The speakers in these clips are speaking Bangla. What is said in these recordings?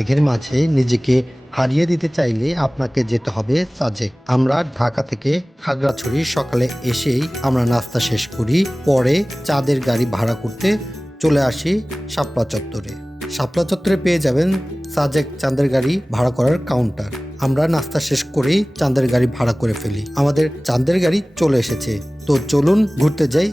মেঘের মাঝে নিজেকে হারিয়ে দিতে চাইলে আপনাকে যেতে হবে সাজেক। আমরা ঢাকা থেকে খাগড়াছড়ি সকালে এসেই আমরা নাস্তা শেষ করি, পরে চাঁদের গাড়ি ভাড়া করতে চলে আসি শাপলা চত্বরে। শাপলা চত্বরে পেয়ে যাবেন সাজেক চাঁদের গাড়ি ভাড়া করার কাউন্টার। আমরা নাস্তা শেষ করেই চাঁদের গাড়ি ভাড়া করে ফেলি। আমাদের চাঁদের গাড়ি চলে এসেছে। তো চলুন ঘুরতে যাই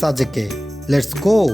সাজেকে। Let's go!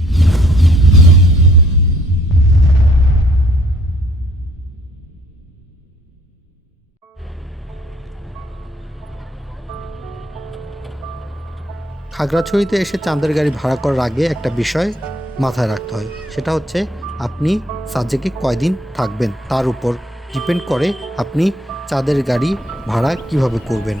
খাগড়াছড়িতে এসে চাঁদের গাড়ি ভাড়া করার আগে একটা বিষয় মাথায় রাখতে হয়। সেটা হচ্ছে, আপনি সাজেকে কয়দিন থাকবেন? তার উপর ডিপেন্ড করে আপনি চাঁদের গাড়ি ভাড়া কীভাবে করবেন।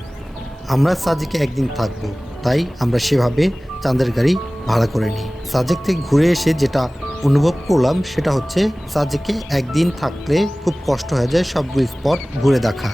আমরা সাজেকে একদিন থাকব, তাই আমরা সেভাবে চাঁদের গাড়ি ভাড়া করে নিই। সাজেক থেকে ঘুরে এসে যেটা অনুভব করলাম, সেটা হচ্ছে সাজেকে একদিন থাকলে খুব কষ্ট হয়ে যায় সবগুলো স্পট ঘুরে দেখা।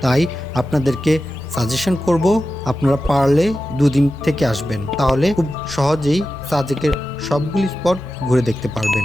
তাই আপনাদেরকে সাজেশন করব, আপনারা পারলে দুদিন থেকে আসবেন। তাহলে খুব সহজেই সাজেকের সবগুলি স্পট ঘুরে দেখতে পারবেন।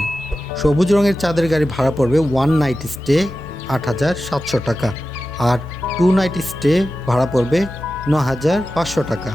সবুজ রঙের চাঁদের গাড়ি ভাড়া পড়বে ওয়ান নাইট স্টে আট হাজার সাতশো টাকা আর টু নাইট স্টে ভাড়া পড়বে ন হাজার পাঁচশো টাকা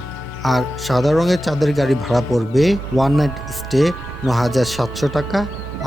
আর সাদা রঙের চাঁদের গাড়ি ভাড়া পড়বে ওয়ান নাইট স্টে ন হাজার সাতশো টাকা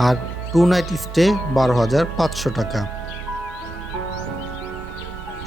আর টু নাইট স্টে বারো হাজার পাঁচশো টাকা।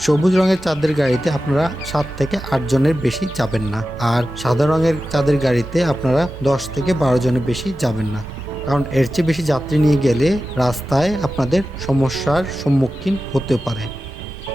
সবুজ রঙের চাঁদের গাড়িতে আপনারা সাত থেকে আট জনের বেশি যাবেন না। আর সাদা রঙের চাঁদের গাড়িতে আপনারা দশ থেকে বারো জনের বেশি যাবেন না। কারণ এর চেয়ে বেশি যাত্রী নিয়ে গেলে রাস্তায় আপনাদের সমস্যার সম্মুখীন হতে পারে।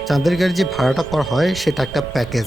চাঁদের গাড়ি যে ভাড়াটা করা হয়, সেটা একটা প্যাকেজ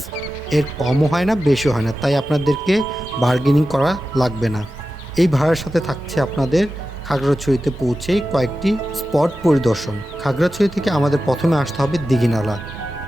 এর কমও হয় না, বেশিও হয় না। তাই আপনাদেরকে বার্গেনিং করা লাগবে না। এই ভাড়ার সাথে থাকছে আপনাদের খাগড়াছড়িতে পৌঁছে কয়েকটি স্পট পরিদর্শন। খাগড়াছড়ি থেকে আমাদের প্রথমে আসতে হবে দিঘিনালা।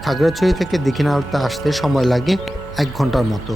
খাগড়াছড়ি থেকে দিঘিনালাতে আসতে সময় লাগে এক ঘণ্টার মতো।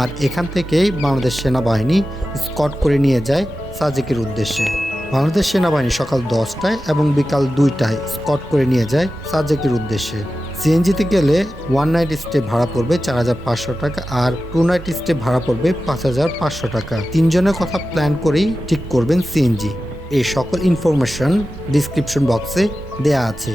আর এখান থেকেই বাংলাদেশ সেনাবাহিনী স্কট করে নিয়ে যায় সাজেকের উদ্দেশ্যে। বাংলাদেশ সেনাবাহিনী সকাল দশটায় এবং বিকাল দুইটায় স্কট করে নিয়ে যায় সাজেকের উদ্দেশ্যে। সিএনজিতে গেলে ওয়ান নাইট স্টে ভাড়া পড়বে চার হাজার পাঁচশো টাকা আর টু নাইট স্টে ভাড়া পড়বে পাঁচ হাজার পাঁচশো টাকা। তিনজনের কথা প্ল্যান করেই ঠিক করবেন সিএনজি। এই সকল ইনফরমেশন ডিসক্রিপশন বক্সে দেয়া আছে।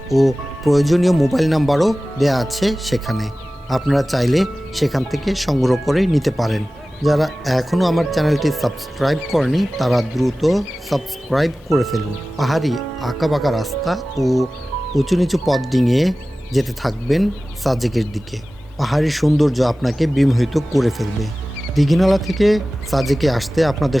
ও প্রয়োজনীয় মোবাইল নাম্বারও দেয়া আছে সেখানে। আপনারা চাইলে সেখান থেকে সংগ্রহ করে নিতে পারেন। যারা এখনও আমার চ্যানেলটি সাবস্ক্রাইব করেনি, তারা দ্রুত সাবস্ক্রাইব করে ফেলুন। পাহাড়ি আঁকাবাঁকা রাস্তা ও উঁচু নিচু পথ ডিঙিয়ে যেতে থাকবেন সাজেকের দিকে। পাহাড়ি সৌন্দর্য আপনাকে বিমোহিত করে ফেলবে। দিঘিনালা থেকে সাজেকে আসতে আপনাদের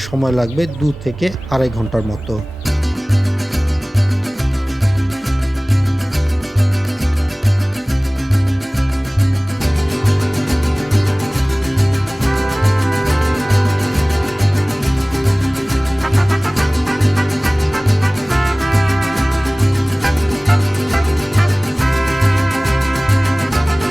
সময় লাগবে দু থেকে আড়াই ঘণ্টার মতো।